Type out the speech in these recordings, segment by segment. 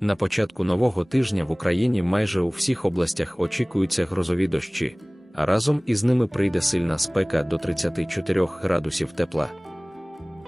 На початку нового тижня в Україні майже у всіх областях очікуються грозові дощі, а разом із ними прийде сильна спека до 34 градусів тепла.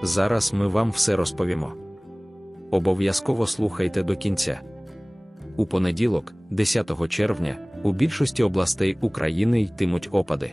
Зараз ми вам все розповімо. Обов'язково слухайте до кінця. У понеділок, 10 червня, у більшості областей України йтимуть опади.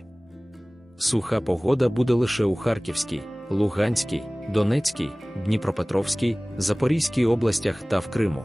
Суха погода буде лише у Харківській, Луганській, Донецькій, Дніпропетровській, Запорізькій областях та в Криму.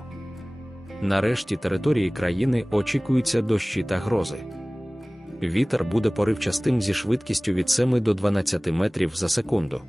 Нарешті території країни очікуються дощі та грози. Вітер буде поривчастим зі швидкістю від 7 до 12 метрів за секунду.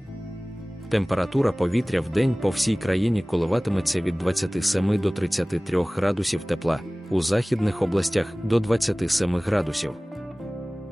Температура повітря в день по всій країні коливатиметься від 27 до 33 градусів тепла, у західних областях до 27 градусів.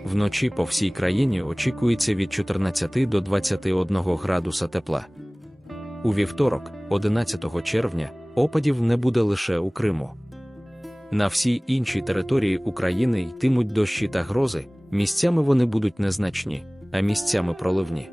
Вночі по всій країні очікується від 14 до 21 градуса тепла. У вівторок, 11 червня, опадів не буде лише у Криму. На всій іншій території України йтимуть дощі та грози, місцями вони будуть незначні, а місцями проливні.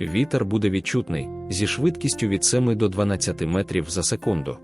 Вітер буде відчутний зі швидкістю від 7 до 12 метрів за секунду.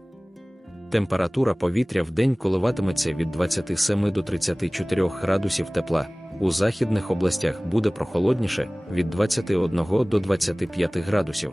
Температура повітря в день коливатиметься від 27 до 34 градусів тепла, у західних областях буде прохолодніше від 21 до 25 градусів.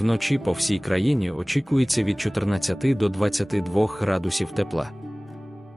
Вночі по всій країні очікується від 14 до 22 градусів тепла.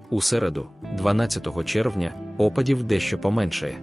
У середу, 12 червня, опадів дещо поменшає.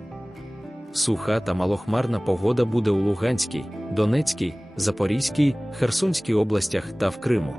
Суха та малохмарна погода буде у Луганській, Донецькій, Запорізькій, Херсонській областях та в Криму.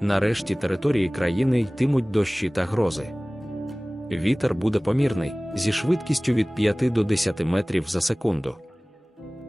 Нарешті території країни йтимуть дощі та грози. Вітер буде помірний зі швидкістю від 5 до 10 метрів за секунду.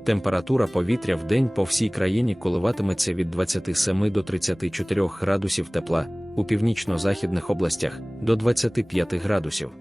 Температура повітря в день по всій країні коливатиметься від 27 до 34 градусів тепла, у північно-західних областях до 25 градусів.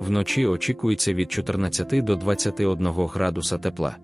Вночі очікується від 14 до 21 градуса тепла.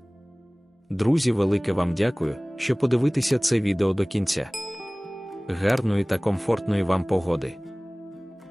Друзі, велике вам дякую, що подивитеся це відео до кінця. Гарної та комфортної вам погоди.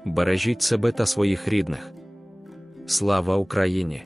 Бережіть себе та своїх рідних. Слава Україні!